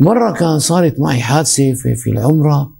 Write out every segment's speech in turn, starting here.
ومرة كان صارت معي حادثة في, في العمرة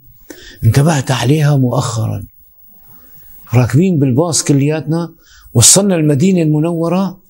انتبهت عليها مؤخرا. راكبين بالباص كلياتنا وصلنا المدينة المنورة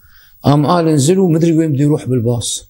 قام قال انزلوا مدري وين بدي يروح بالباص.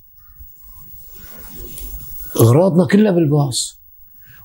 أغراضنا كلها بالباص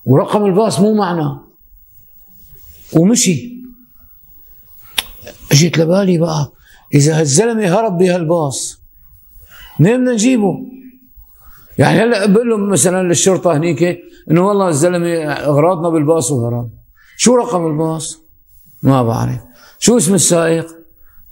ورقم الباص مو معنا. ومشي. اجيت لبالي بقى إذا هالزلمة هرب بهالباص منين بدنا نجيبه؟ يعني هلا بقول لهم مثلا للشرطة هنيك إنه والله الزلمة أغراضنا بالباص وهرب شو رقم الباص؟ ما بعرف. شو اسم السائق؟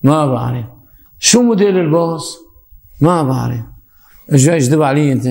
ما بعرف. شو موديل الباص؟ ما بعرف. جاي يجذب علي أنت؟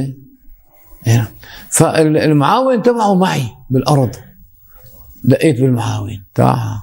يعني فالمعاون تبعه معي بالأرض. دقيت بالمعاون. تعال.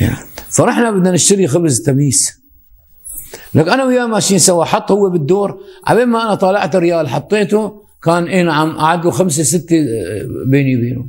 يعني فرحنا بدنا نشتري خبز تميس. لك أنا وياه ماشيين سوا حط هو بالدور. عبين ما أنا طالعت ريال حطيته كان اي نعم قعد له خمسة ستة آه، بيني وبينه.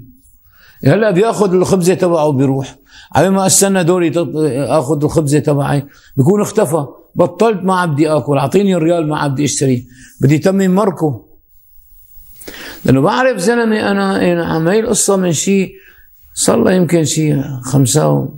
هلا بياخذ الخبزة تبعه وبيروح. عبين ما أستنى دوري آخذ الخبزة تبعي. بكون اختفى. بطلت ما بدي آكل. أعطيني الريال ما بدي اشتري بدي تمم مركو. لأنه بعرف زلمة أنا اي نعم هي القصة من شيء صار له يمكن شيء خمسة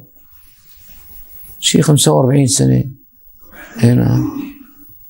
شيء 45 سنة. هنا.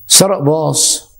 سرق باص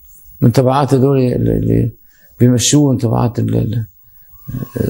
من تبعات هذول اللي بيمشوهم تبعات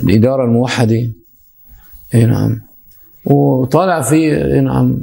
الإدارة الموحدة. اي نعم. وطالع في اي نعم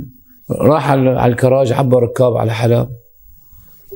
راح على الكراج عبى ركاب على حلب.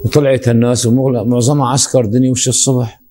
وطلعت الناس ومعظمها عسكر دنيا وش الصبح.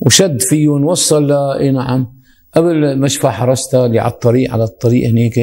وشد فيهم وصل ل اي نعم قبل مشفى حرستا اللي على الطريق على الطريق هنيك.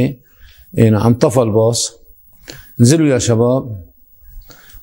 اي نعم طفى الباص. نزلوا يا شباب.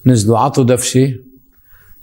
نزلوا عطوا دفشه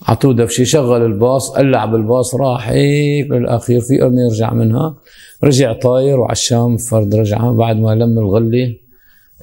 عطوه دفشه شغل الباص قلع بالباص راح هيك للأخير في قرن يرجع منها. رجع طاير وعلى الشام فرد رجعة بعد ما لم الغله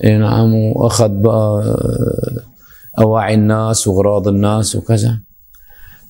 إي نعم وأخذ بقى آه، أواعي الناس وأغراض الناس وكذا.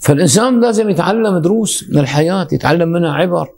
فالإنسان لازم يتعلم دروس من الحياة يتعلم منها عبر.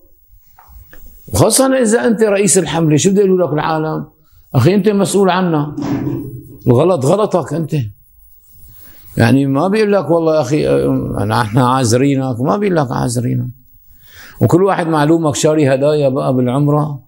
وخاصة إذا أنت رئيس الحملة شو بده يقولوا لك العالم؟ أخي أنت مسؤول عنا الغلط غلطك أنت. يعني ما بيقول لك والله يا أخي نحن عازرينك ما بيقول لك عازرينك. وكل واحد معلومك شاري هدايا بقى بالعمرة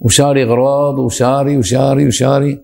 وشاري أغراض وشاري وشاري وشاري.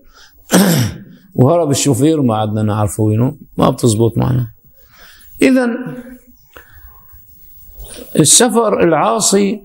وهرب الشوفير وما عدنا نعرفه وينه ما بتزبط معنا. اذا السفر العاصي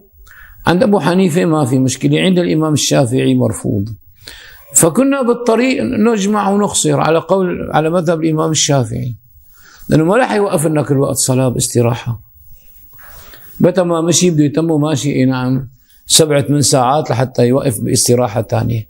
عند أبو حنيفة ما في مشكلة عند الإمام الشافعي مرفوض. فكنا بالطريق نجمع ونخسر على قول على مذهب الإمام الشافعي. لأنه ما راح يوقف لنا كل وقت صلاة باستراحة. متى ما مشي بده يتم ماشي اي نعم سبعة ثمان ساعات لحتى يوقف باستراحة ثانية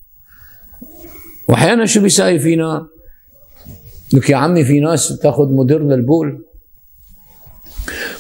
واحيانا شو بيساوي فينا؟ لك يا عمي في ناس تاخذ مدر للبول.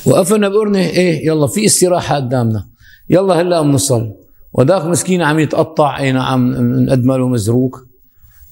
وقفنا بقرنة إيه يلا في استراحة قدامنا. يلا هلأ بنوصل وذاك مسكين عم يتقطع اي نعم من قد ما له مزروق.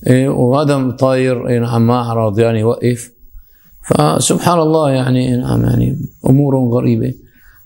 إيه وهذا طاير اي نعم ما راضيان يوقف. فسبحان الله يعني نعم يعني أمور غريبة.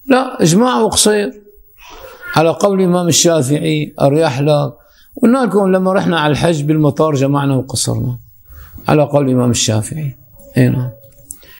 لا إجماع وقصير. على قول الإمام الشافعي اريح لك قلنا لكم لما رحنا على الحج بالمطار جمعنا وقصرنا. على قول الإمام الشافعي. اي نعم.